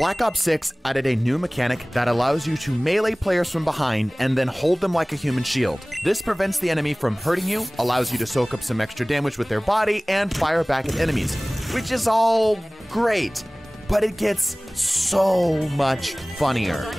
Black Ops 6 added a new mechanic that allows you to melee players from behind and then hold them like a human shield. This prevents the enemy from hurting you, allows you to soak up some extra damage with their body, and fire back at enemies, which is all great, but it gets so much funnier.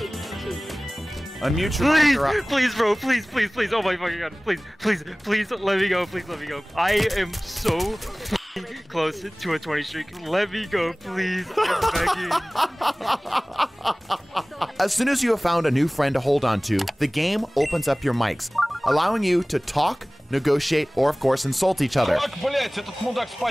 Unmute your Please, please, bro, please, please, please. Oh my fucking god, please, please, please, let me go, please, let me go. I am so close to a 20 streak. Let me go, please. As soon as you have found a new friend to hold on to, the game opens up your mics, allowing you to talk, negotiate, or of course insult each other.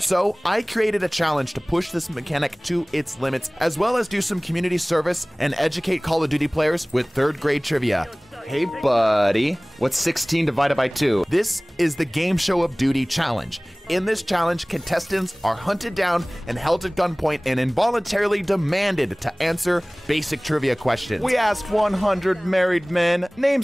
So I created a challenge to push this mechanic to its limits, as well as do some community service and educate Call of Duty players with third grade trivia. Hey, buddy. What's 16 divided by 2? This is the Game Show of Duty challenge. In this challenge, contestants are hunted down and held at gunpoint and involuntarily demanded to answer basic trivia questions. We asked 100 married men, name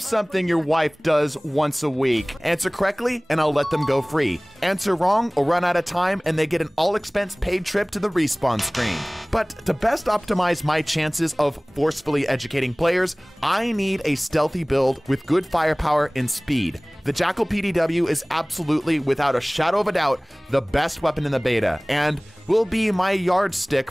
something your wife does once a week. Answer correctly, and I'll let them go free. Answer wrong or run out of time, and they get an all expense paid trip to the respawn screen. But to best optimize my chances of forcefully educating players, I need a stealthy build with good firepower and speed. The Jackal PDW is absolutely, without a shadow of a doubt, the best weapon in the beta, and will be my yardstick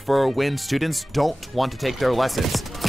for when students don't want to take their lessons.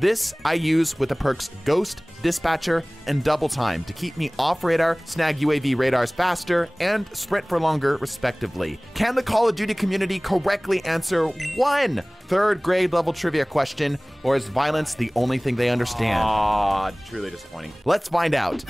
This I use with the perks Ghost, Dispatcher, and Double Time to keep me off radar, snag UAV radars faster, and sprint for longer, respectively. Can the Call of Duty community correctly answer one third grade level trivia question, or is violence the only thing they understand? Aw, truly disappointing. Let's find out.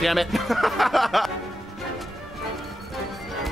Damn it.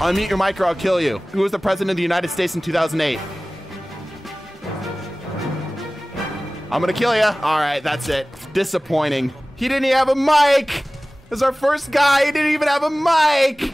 Unmute your mic or I'll kill you. Who was the president of the United States in 2008? I'm gonna kill you. All right, that's it. Disappointing. He didn't even have a mic. As our first guy, he didn't even have a mic.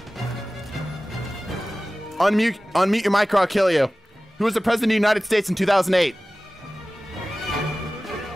Unmute, unmute your mic or I'll kill you. Who was the president of the United States in 2008?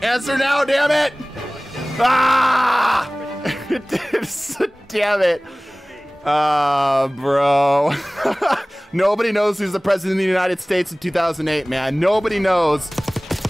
Answer now, damn it! Ah! damn it. Ah, bro. Nobody knows who's the president of the United States in 2008, man. Nobody knows.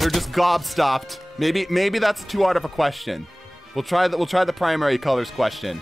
They're just gobstopped. Maybe maybe that's too hard of a question. We'll try the we'll try the primary colors question.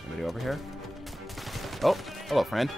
Anybody over here? Oh, hello, friend.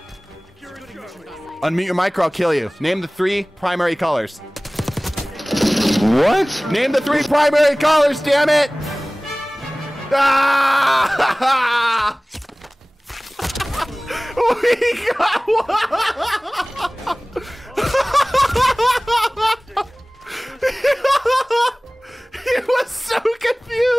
Unmute your mic or I'll kill you. Name the three primary colors. What? Name the three primary colors, damn it! Ah! we got one!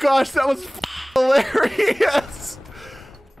gosh, that was hilarious.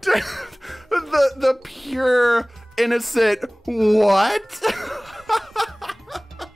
the the pure innocent what?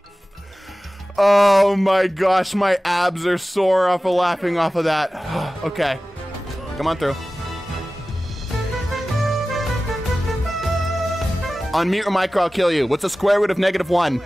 oh my gosh, my abs are sore off of laughing off of that. okay. Come on through. Unmute your mic or I'll kill you. What's the square root of negative one?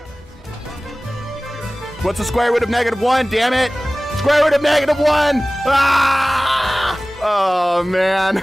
What's the square root of negative one? Damn it! Square root of negative one! Ah! Oh man,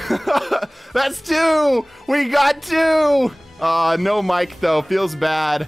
that's two. We got two. Uh, no mic though. Feels bad.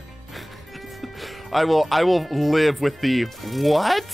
I will. I will live with the what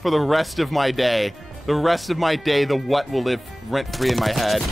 for the rest of my day. The rest of my day, the what will live rent free in my head.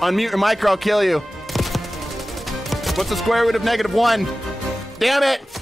Unmute your mic or I'll kill you. What's the square root of negative one? Damn it!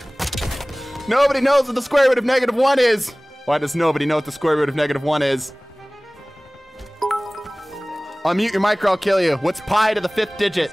Nobody knows what the square root of negative 1 is. Why does nobody know what the square root of negative 1 is? Unmute your mic or I'll kill you. What's pi to the fifth digit?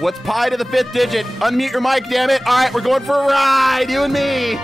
What's pi to the fifth digit? Unmute your mic, damn it. All right, we're going for a ride, you and me.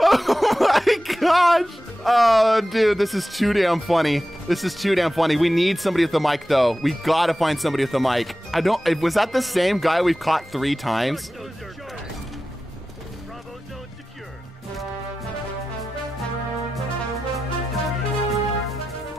oh my gosh. Oh, dude, this is too damn funny. This is too damn funny. We need somebody with the mic, though. We gotta find somebody with the mic. I don't. Was that the same guy we've caught three times?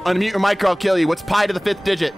Unmute your mic or I'll kill you. What's pi to the fifth digit?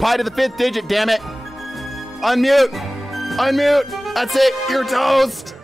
Pi to the fifth digit, damn it. Unmute. Unmute. That's it. You're toast.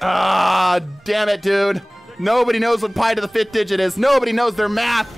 Ah, damn it, dude. Nobody knows what pi to the fifth digit is. Nobody knows their math.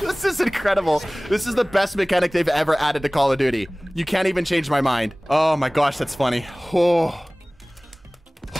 This is incredible. This is the best mechanic they've ever added to Call of Duty. You can't even change my mind. Oh my gosh, that's funny. Oh.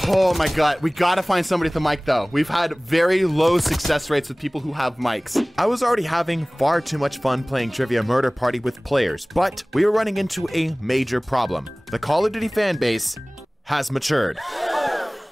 Oh my god, we gotta find somebody with a mic though. We've had very low success rates with people who have mics. I was already having far too much fun playing Trivia Murder Party with players, but we were running into a major problem. The Call of Duty fan base has matured.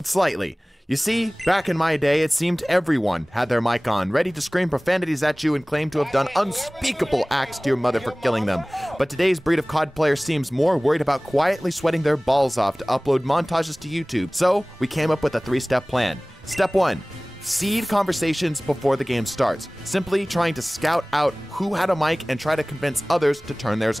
Slightly. You see, back in my day, it seemed everyone had their mic on, ready to scream profanities at you and claim to have done unspeakable acts to your mother for killing them. But today's breed of COD player seems more worried about quietly sweating their balls off to upload montages to YouTube. So, we came up with a three step plan. Step one seed conversations before the game starts, simply trying to scout out who had a mic and try to convince others to turn theirs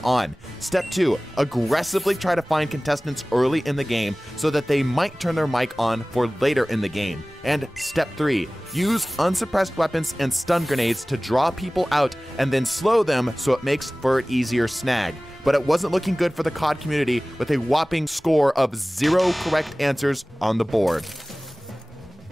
on. Step 2 aggressively try to find contestants early in the game so that they might turn their mic on for later in the game. And step 3 use unsuppressed weapons and stun grenades to draw people out and then slow them so it makes for an easier snag but it wasn't looking good for the COD community with a whopping score of zero correct answers on the board.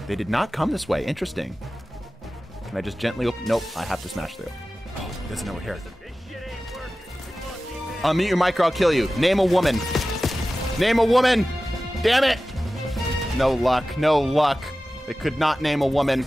They did not come this way. Interesting. Can I just gently open? Nope, I have to smash through. Oh, doesn't know we're here. Unmute your mic or I'll kill you. Name a woman. Name a woman! Damn it! No luck, no luck. They could not name a woman.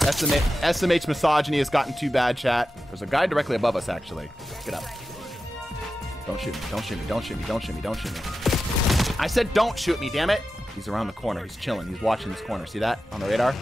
SMA SMH misogyny has gotten too bad, chat. There's a guy directly above us, actually. Get up. Don't shoot me, don't shoot me, don't shoot me, don't shoot me, don't shoot me. I said don't shoot me, damn it! He's around the corner. He's chilling. He's watching this corner. See that on the radar?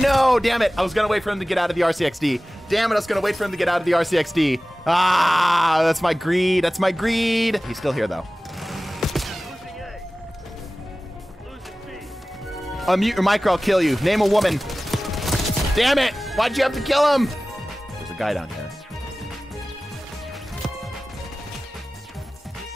No, damn it. I was going to wait for him to get out of the RCXD. Damn it, I was going to wait for him to get out of the RCXD. Ah, that's my greed. That's my greed. He's still here, though. Unmute your mic or I'll kill you. Name a woman. Damn it. Why'd you have to kill him? There's a guy down here.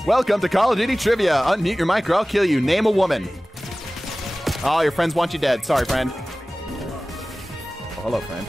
Welcome to Call of Duty Trivia. Unmute your mic or I'll kill you. Name a woman. Oh, your friends want you dead. Sorry, friend. Oh, hello, friend.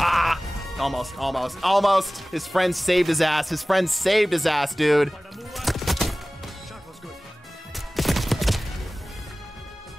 Ah! Almost, almost, almost. His friend saved his ass. His friend saved his ass, dude.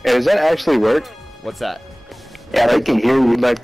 Hey, does that actually work? What's that? Yeah, I can hear you. Like,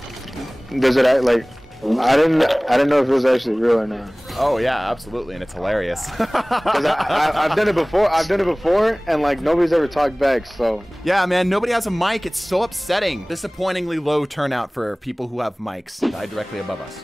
does it act like? I didn't. I didn't know if it was actually real or not. Oh yeah, absolutely, and it's hilarious. I, I, I've done it before. I've done it before, and like nobody's ever talked back. So yeah, man, nobody has a mic. It's so upsetting. Disappointingly low turnout for people who have mics. Died directly above us.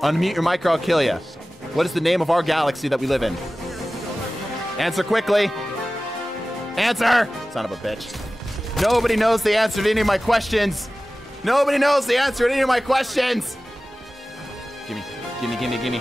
Unmute your mic or I'll kill you. What is the name of our galaxy that we live in? Answer quickly. Answer! Son of a bitch. Nobody knows the answer to any of my questions. Nobody knows the answer to any of my questions. Gimme, gimme, gimme, gimme.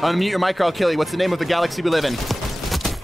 Unmute your mic I'll kill you. What's the name of the galaxy we live in?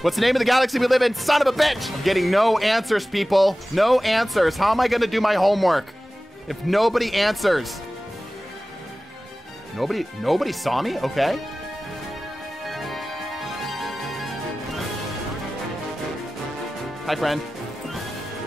What's the name of the galaxy we live in? Son of a bitch! I'm getting no answers, people. No answers. How am I gonna do my homework if nobody answers? Nobody, nobody saw me? Okay. Hi, friend.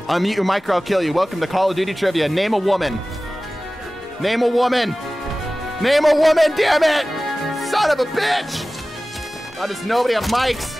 Unmute your mic or I'll kill you. Welcome to Call of Duty Trivia. Name a woman. Name a woman. Name a woman, damn it! Son of a bitch! Why does nobody have mics?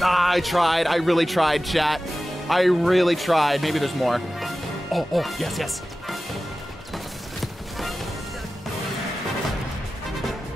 Ah, I tried. I really tried, chat. I really tried. Maybe there's more. Oh, oh, yes, yes.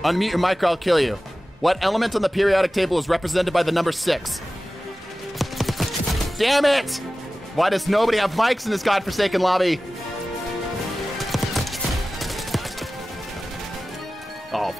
Unmute your mic or I'll kill you. What element on the periodic table is represented by the number six? Damn it! Why does nobody have mics in this godforsaken lobby? Oh.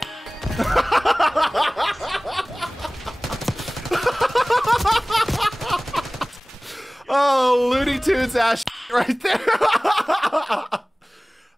oh, Looney Tunes ass right there.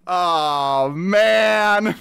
oh, man.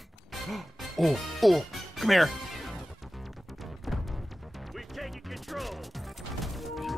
Oh, oh, come here.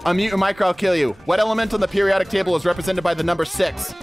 Unmute your mic I'll kill you. What element on the periodic table is represented by the number six?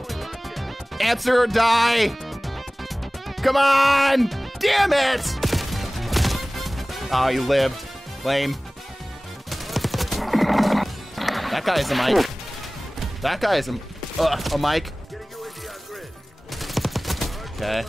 Answer or die. Come on. Damn it. Oh, you lived. Lame. That guy is a mic. That guy is a, uh, a mic. Okay.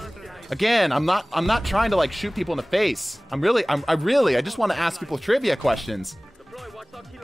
Again, I'm not I'm not trying to like shoot people in the face. I'm really I'm I really I just want to ask people trivia questions.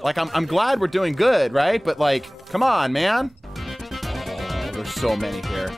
Like I'm I'm glad we're doing good, right? But like, come on, man. Oh, there's so many here.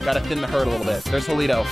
Gotta thin the herd a little bit. There's Holito.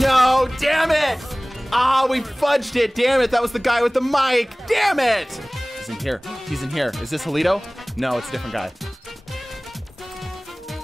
No, damn it! Ah, we fudged it. Damn it, that was the guy with the mic. Damn it! He's in here. He's in here. Is this Halito? No, it's a different guy.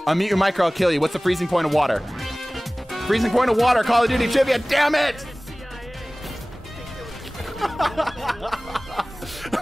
Unmute your mic or I'll kill you. What's the freezing point of water? Freezing point of water, Call of Duty trivia. Damn it!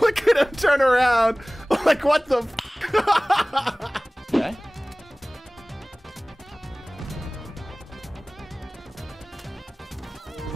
Look at him turn around. Like, what the Okay.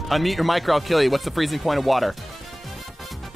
Unmute your mic or I'll kill you. What's the freezing point of water?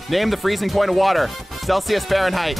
Name the freezing point of water. Celsius, Fahrenheit.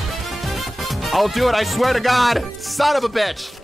I'll do it, I swear to God. Son of a bitch.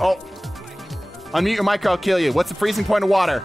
Oh. Unmute your mic or I'll kill you. What's the freezing point of water?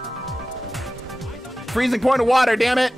Freezing point of water, damn it.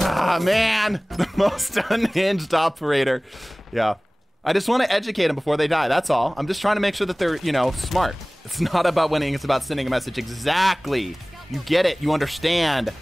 Ah, man. The most unhinged operator. Yeah. I just want to educate them before they die. That's all. I'm just trying to make sure that they're, you know, smart. It's not about winning. It's about sending a message. Exactly. You get it. You understand.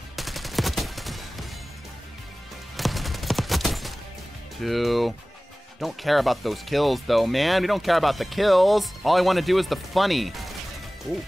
Two. Don't care about those kills, though, man. We don't care about the kills. All I want to do is the funny. Ooh.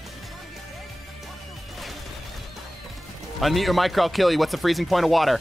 Unmute your mic or I'll kill you. What's the freezing point of water?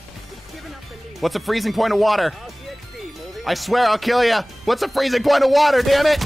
What's the freezing point of water? I swear I'll kill you. What's the freezing point of water, damn it?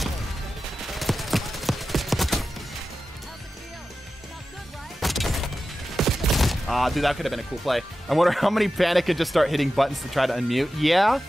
Ah, dude, that could have been a cool play. I wonder how many panic can just start hitting buttons to try to unmute. Yeah?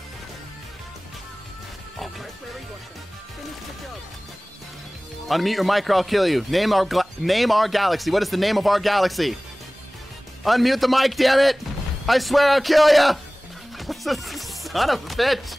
Unmute your mic or I'll kill you. Name our name our galaxy. What is the name of our galaxy? Unmute the mic, damn it! I swear I'll kill you! Son of a bitch!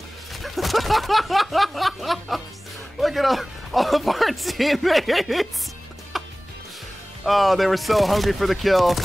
Look at all, all of our teammates! oh, they were so hungry for the kill.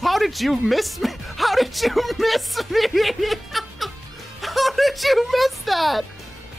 How did you miss me? How did you miss me? How did you miss that?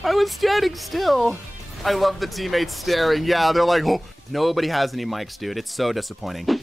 I was standing still. I love the teammates staring. Yeah, they're like, oh. Nobody has any mics, dude. It's so disappointing.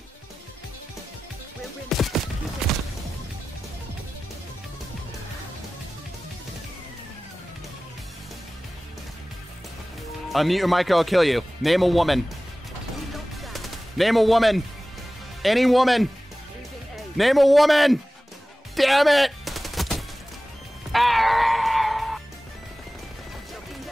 Uh, Unmute your mic or I'll kill you. Name a woman. Name a woman. Any woman. Name a woman. Damn it.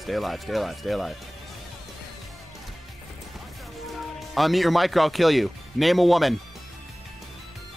Stay alive, stay alive, stay alive. Uh, Unmute your mic or I'll kill you. Name a woman.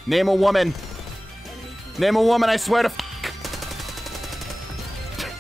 Name a woman. Name a woman, I swear to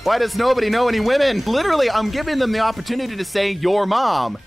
why does nobody know any women? Literally, I'm giving them the opportunity to say your mom,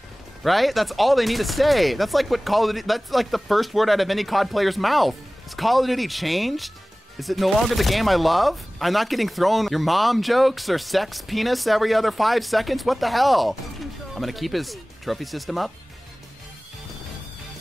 right? That's all they need to say. That's like what Call of Duty, that's like the first word out of any COD player's mouth. Has Call of Duty changed? Is it no longer the game I love? I'm not getting thrown your mom jokes or sex penis every other five seconds? What the hell? I'm gonna keep his trophy system up.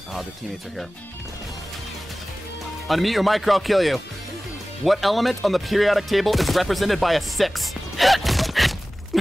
Oh, the teammates are here. Unmute your mic or I'll kill you. What element on the periodic table is represented by a six? he,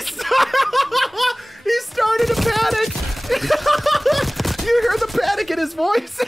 started, he started to panic. you heard the panic in his voice.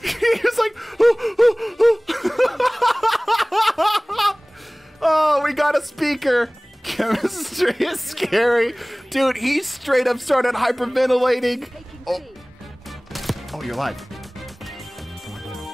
he was like, oh, we got a speaker. Chemistry is scary. Dude, he straight up started hyperventilating. Oh, oh you're live.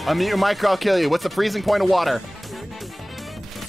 Unmute your mic or I'll kill you. What's the freezing point of water?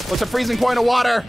What's the freezing point of water?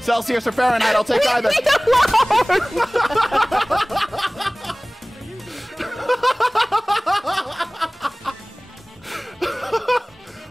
Celsius or Fahrenheit, I'll take either.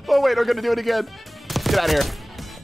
oh wait, we're gonna do it again. Get out of here.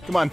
Come on.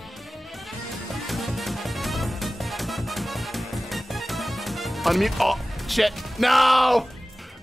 Unmute. Oh, shit. No!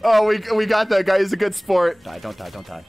Oh, we, we got that guy. He's a good sport. Die, don't die, don't die.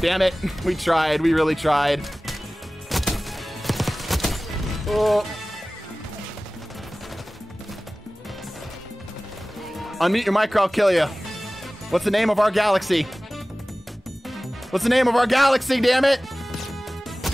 Damn it. We tried. We really tried. Oh. Unmute your micro, I'll kill you. What's the name of our galaxy? What's the name of our galaxy, damn it?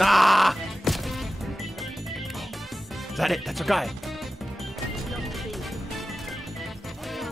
Ah! Is that it? That's our guy.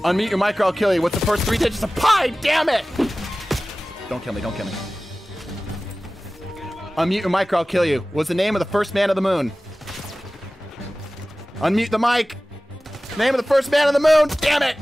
Unmute your micro, I'll kill you. What's the first three digits of pi? Damn it! Don't kill me, don't kill me. Unmute your micro, I'll kill you. What's the name of the first man of the moon? Unmute the mic. Name of the first man on the moon. Damn it!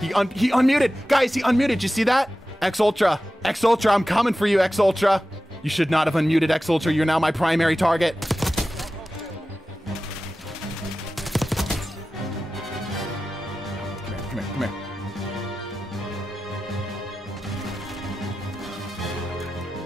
He un he unmuted. Guys, he unmuted. You see that? X Ultra. X Ultra, I'm coming for you, X Ultra. You should not have unmuted X Ultra. You're now my primary target.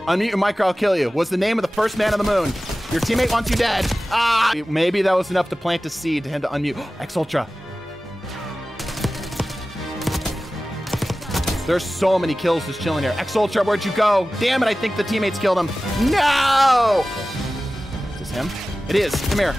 Unmute your micro, I'll kill you. What's the name of the first man on the moon? Your teammate wants you dead. Ah! Maybe that was enough to plant a seed to him to unmute. X Ultra. There's so many kills just chilling here. X Ultra, where'd you go? Damn it, I think the teammates killed him. No! Is this him? It is. Come here.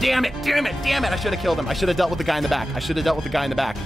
Damn it, damn it, damn it. I should have killed him. I should have dealt with the guy in the back. I should have dealt with the guy in the back.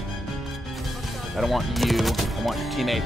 I don't want you. I want your teammate.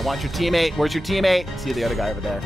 I want your teammate. Where's your teammate? See the other guy over there.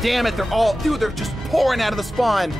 Damn it, they're all, dude, they're just pouring out of the spawn.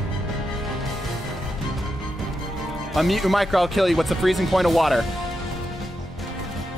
Unmute your micro, I'll kill you. What's the freezing point of water?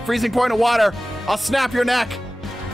Freezing point of water. I'll snap your neck.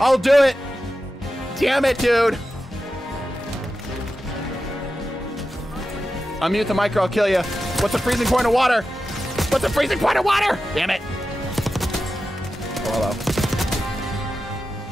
I'll do it. Damn it, dude. Unmute the micro, I'll kill you. What's the freezing point of water? What's the freezing point of water? Damn it. Hello.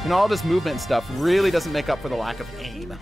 You know, all this movement stuff really doesn't make up for the lack of aim.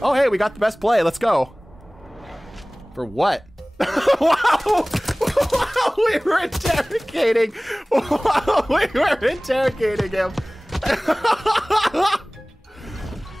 Oh, hey, we got the best play. Let's go. For what? wow! wow! We were interrogating. Wow! We were interrogating him.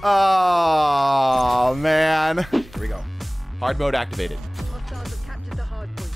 oh man! Here we go. Hard mode activated. Hostiles have captured the hard point.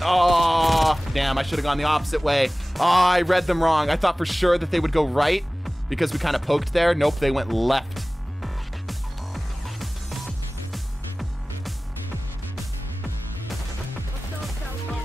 Oh, damn! I should have gone the opposite way. Oh, I read them wrong. I thought for sure that they would go right because we kind of poked there. Nope, they went left.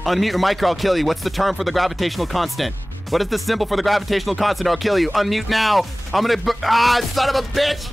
Unmute your micro, I'll kill you. What's the term for the gravitational constant? What is the symbol for the gravitational constant? I'll kill you. Unmute now. I'm gonna. Ah, son of a bitch!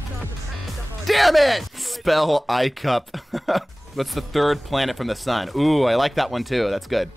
Damn it! Spell I cup. What's the third planet from the sun? Ooh, I like that one too. That's good.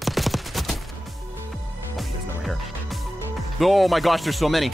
Oh my gosh, there's so many.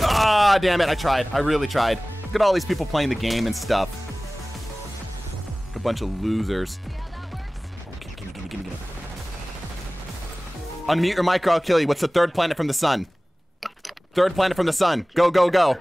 Ah, damn it. I tried. I really tried. Look at all these people playing the game and stuff. A bunch of losers. Gimme, gimme, gimme, gimme, gimme. Unmute your micro, I'll kill you. What's the third planet from the sun? Third planet from the sun. Go, go, go.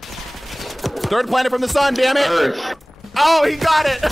Third planet from the sun, damn it! Earth. Oh, he got it!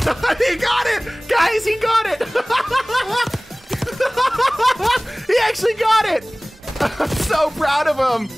he got it! Guys, he got it! he actually got it! I'm so proud of him!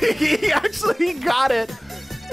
he actually got it!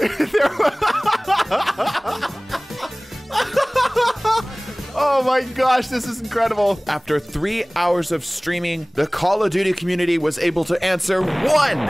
oh my gosh, this is incredible! After three hours of streaming, the Call of Duty community was able to answer one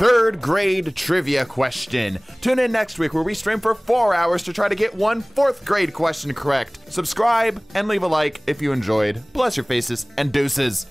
third grade trivia question. Tune in next week where we stream for four hours to try to get one fourth grade question correct. Subscribe and leave a like if you enjoyed. Bless your faces and deuces.